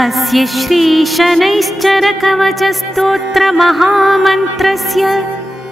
अस्य श्रीशनैश्चरकवचस्तोत्रमहामन्त्रस्य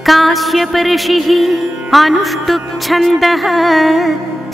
काश्यपर्षिः अनुष्टुप्छन्दः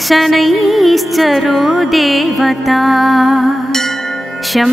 शनैश्चरो देवता। शं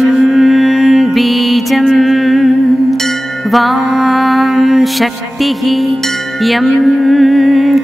बीजं वां शक्तिः यं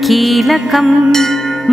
कीलकं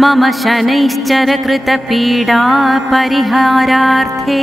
मम शनैश्चरकृतपीडापरिहारार्थे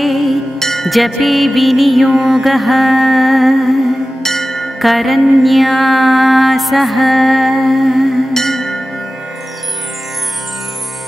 जपे विनियोगः। करन्यासः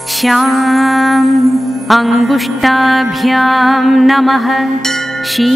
श्याम् अङ्गुष्टाभ्यां नमः। शी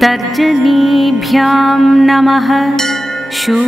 तर्जनीभ्यां नमः। शू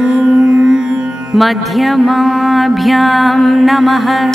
मध्यमाभ्यां नमः।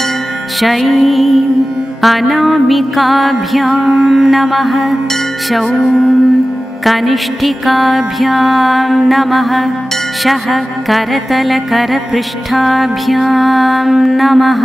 शै अनामिकाभ्यां नमः। शौ कनिष्ठिकाभ्यां नमः। शः करतलकरपृष्ठाभ्यां नमः।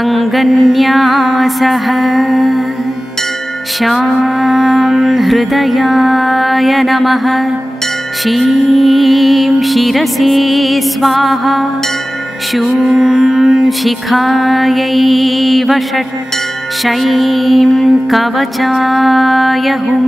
अङ्गन्यासः। शां हृदयाय नमः शीं शिरसि स्वाहा। शूं शिखायै षट् शैं कवचाय हुं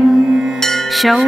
शौ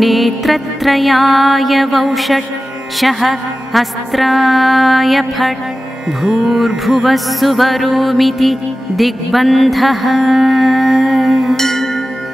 नेत्रत्रयाय वौषट् शः हस्त्राय फट् भूर्भुवः सुवरोमिति दिग्बन्धः।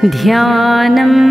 ध्यानम्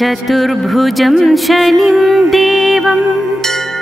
चतुर्भुजं शनिं देवं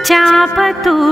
चापतूणीकृपाणकं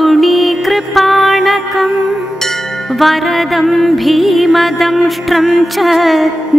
वरदं भीमदंष्ट्रं च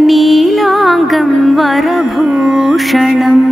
नीलाङ्गं वरभूषणम्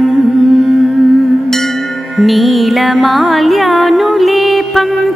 नीलमाल्यानुलेपं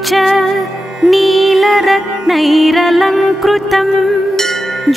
च नीलरत्नैरलङ्कृतं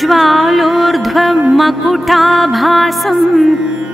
ज्वालोर्ध्वं मकुटाभासं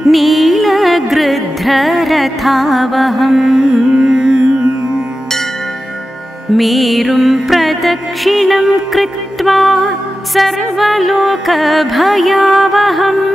नीलगृध्ररथावहम् मेरुं प्रदक्षिणं कृत्वा सर्वलोकभयावहम्।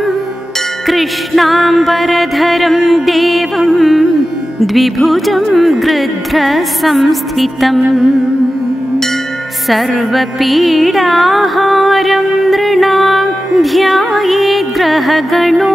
कृष्णाम्बरधरं देवं द्विभुजं गृध्रसंस्थितम्। सर्वपीडाहारं नृणां ध्यायेद्ग्रहगणोत्तमम्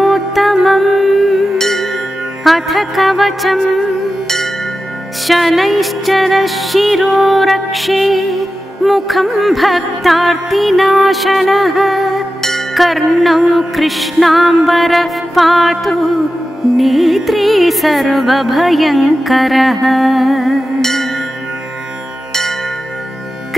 अथ कवचम् शनैश्चरशिरो रक्षे मुखं भक्तार्तिनाशनः कर्णौ कृष्णाम्बरः पातु नेत्रे सर्वभयङ्करः।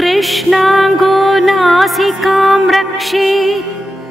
कृष्णाङ्गो नासिकां रक्षे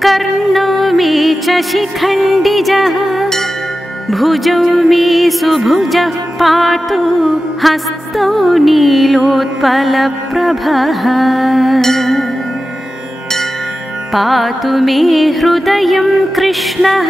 कर्णो मे च शिखण्डिजः भुजौ मे सुभुजः पातु हस्तौ नीलोत्पलप्रभः। पातु मे हृदयं कृष्णः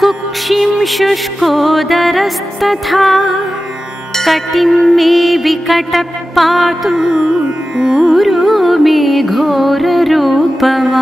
कुक्षिं शुष्कोदरस्तथा। कटिं मे विकटः पातु ऊरो मे घोररूपवान्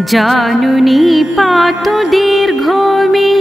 जानुनी पातु दीर्घो मे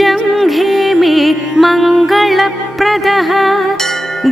जङ्घे मे मङ्गलप्रदः।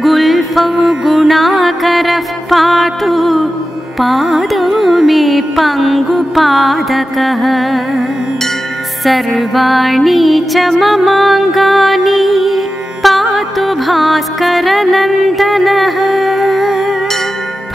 गुल्फौ गुणाकरः पातु पादौ मे पङ्गुपादकः। सर्वाणि च ममाङ्गानि पातु भास्करनन्दनः।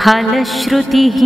फलश्रुतिः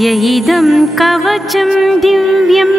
य इदं कवचं दिव्यं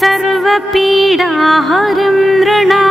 सर्वपीडाहरं नृणा।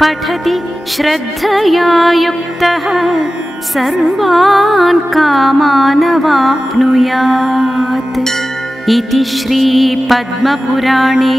पठति श्रद्धया युक्तः सर्वान् कामानवाप्नुयात्। इति श्रीपद्मपुराणे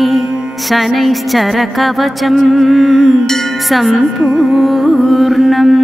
शनैश्चरकवचं सम्पूर्णम्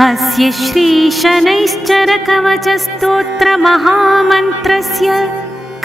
अस्य श्रीशनैश्चरकवचस्तोत्रमहामन्त्रस्य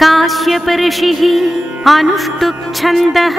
काश्यपर्षिः अनुष्टुप्छन्दः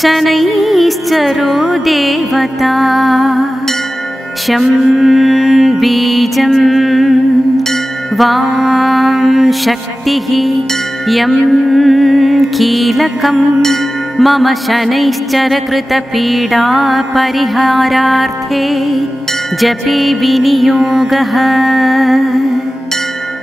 शनैश्चरो देवता। शं बीजं वां शक्तिः यं कीलकं मम शनैश्चरकृतपीडापरिहारार्थे जपे विनियोगः।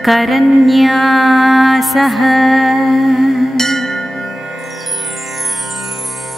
करन्यासः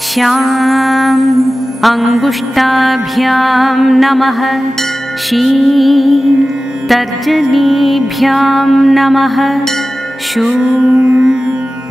श्याम् अङ्गुष्टाभ्यां नमः। शी तर्जनीभ्यां नमः। शू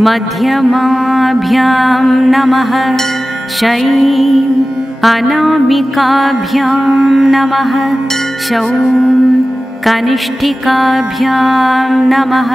मध्यमाभ्यां नमः। शै अनामिकाभ्यां नमः। शौ कनिष्ठिकाभ्यां नमः।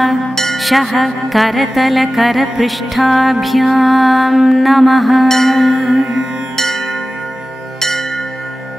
शः करतलकरपृष्ठाभ्यां नमः।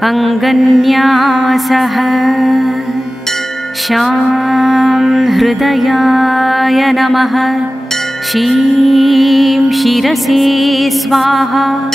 अङ्गन्यासः। शां हृदयाय नमः शीं शिरसे स्वाहा।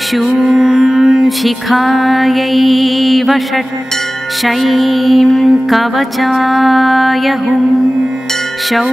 शूं शिखायै षट् शैं कवचाय हुं शौ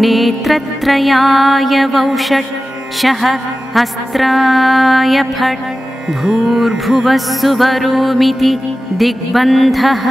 नेत्रत्रयाय वौषट् शः अस्त्राय फट्। भूर्भुवः सुवरोमिति दिग्बन्धः।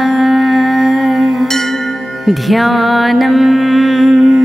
ध्यानम्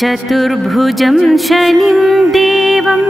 चतुर्भुजं शनिं देवम्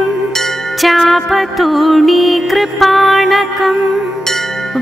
चापतूणीकृपाणकं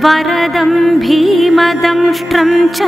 वरदं भीमदंष्ट्रं च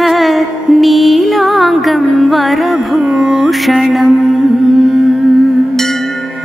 नीलाङ्गं वरभूषणम्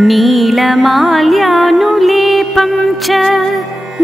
नीलमाल्यानुलेपं च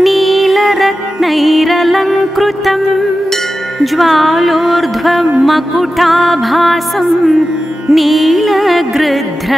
नीलरत्नैरलङ्कृतं ज्वालोर्ध्वं मकुटाभासं नीलगृध्ररथावहम्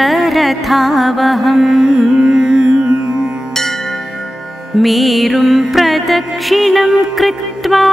मेरुं प्रदक्षिणं कृत्वा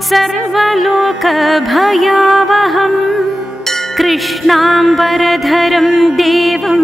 सर्वलोकभयावहं कृष्णाम्बरधरं देवं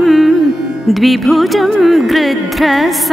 द्विभुजं गृध्रसंस्थितम्।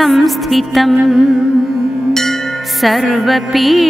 सर्वपीडाहारं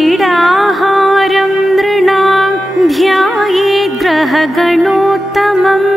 नृणां ध्यायेद्ग्रहगणोत्तमम्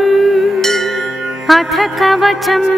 अथ कवचम्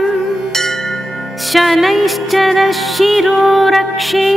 शनैश्चरशिरो रक्षे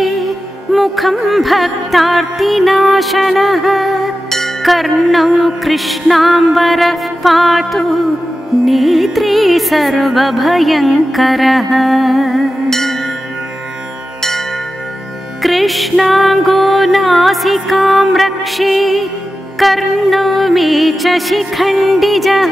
मुखं भक्तार्तिनाशनः कर्णौ कृष्णाम्बरः पातु नेत्रे सर्वभयङ्करः। कृष्णाङ्गो नासिकां रक्षे कर्णो मे च शिखण्डिजः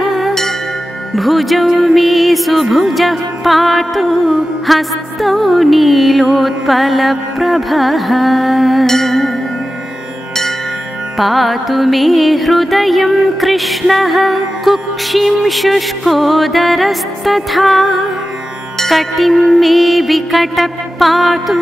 भुजौ मे सुभुजः पातु हस्तौ नीलोत्पलप्रभः। पातु मे हृदयं कृष्णः कुक्षिं शुष्कोदरस्तथा। कटिं मे विकटः पातु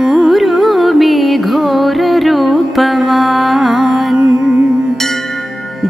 ऊरो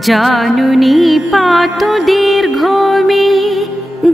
जानुनी पातु दीर्घो मे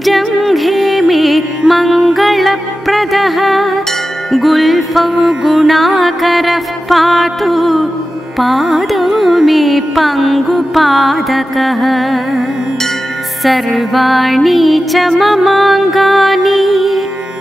जङ्घे मे मङ्गलप्रदः। गुल्फौ गुणाकरः पातु पादौ मे पङ्गुपादकः। सर्वाणि च ममाङ्गानि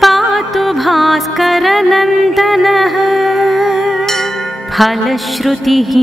पातु भास्करनन्दनः। फलश्रुतिः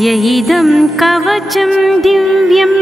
य इदं कवचं दिव्यं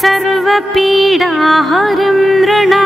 सर्वपीडाहरं नृणा।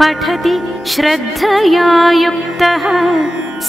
पठति श्रद्धया युक्तः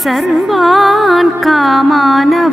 सर्वान् कामानवाप्नुयात्।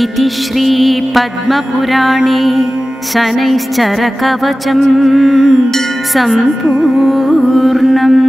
इति श्रीपद्मपुराणे शनैश्चरकवचं सम्पूर्णम्